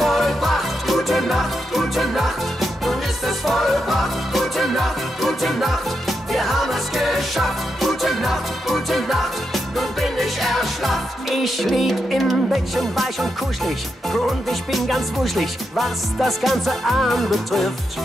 vollbracht. Gute Nacht, gute Nacht, nun ist es vollbracht. Gute Nacht, gute Nacht, wir haben es geschafft. Gute Nacht, gute Nacht, nun bin ich erschlafft. Ich lieg im Bettchen weich und kuschelig und ich bin ganz wuschelig, was das Ganze anbetrifft.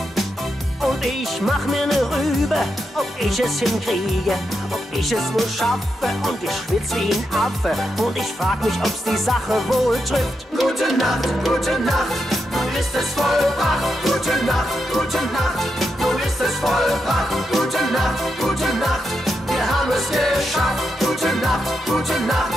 Und ich mach mir ne Rübe, ob ich es hinkriege, ob ich es wohl schaffe. Und ich schwitz wie ein Affe und ich frag mich, ob's die Sache wohl trifft. Gute Nacht, gute Nacht, nun ist es vollbracht. Gute Nacht, gute Nacht, nun ist es vollbracht. Gute Nacht, gute Nacht, wir haben es geschafft. Gute Nacht, gute Nacht,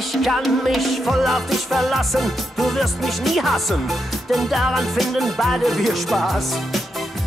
Ich kann mich voll auf dich verlassen, du wirst mich nie hassen, denn daran finden beide wir Spaß.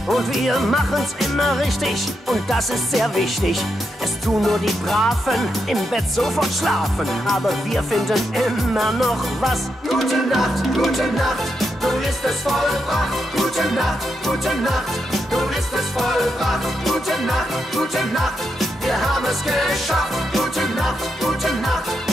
Und wir machen's immer richtig und das ist sehr wichtig. Es tun nur die Braven im Bett sofort schlafen, aber wir finden immer noch was. Gute Nacht, gute Nacht, nun ist es vollbracht. Gute Nacht, gute Nacht, nun ist es vollbracht. Gute Nacht, gute Nacht, wir haben es geschafft. Gute Nacht, gute Nacht,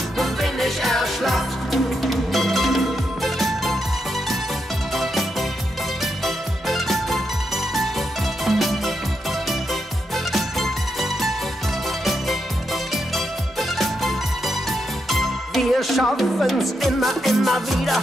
Wir schaffen's immer, immer wieder,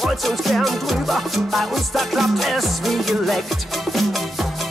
kreuz uns gern drüber, bei uns da klappt es wie geleckt.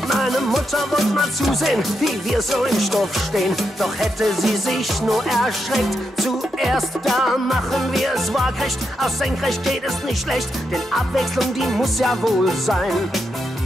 Meine Mutter wollte mal zusehen, wie wir so im Stoff stehen, doch hätte sie sich nur erschreckt. Zuerst da machen wir es waagrecht, aus senkrecht geht es nicht schlecht, denn Abwechslung, die muss ja wohl sein.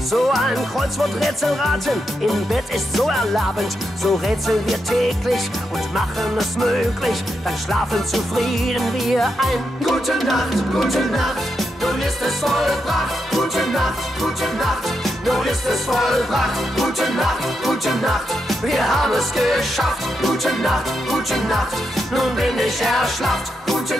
So ein Kreuzworträtselraten im Bett ist so erlabend. So rätseln wir täglich und machen es möglich. Dann schlafen zufrieden wir ein. Gute Nacht, gute Nacht, nun ist es vollbracht. Gute Nacht, gute Nacht, nun ist es vollbracht. Gute Nacht, gute Nacht, wir haben es geschafft. Gute Nacht, gute Nacht, nun bin ich erschlafft. Gute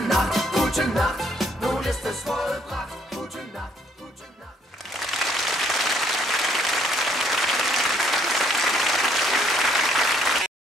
Nacht, gute Nacht, nun ist es vollbracht.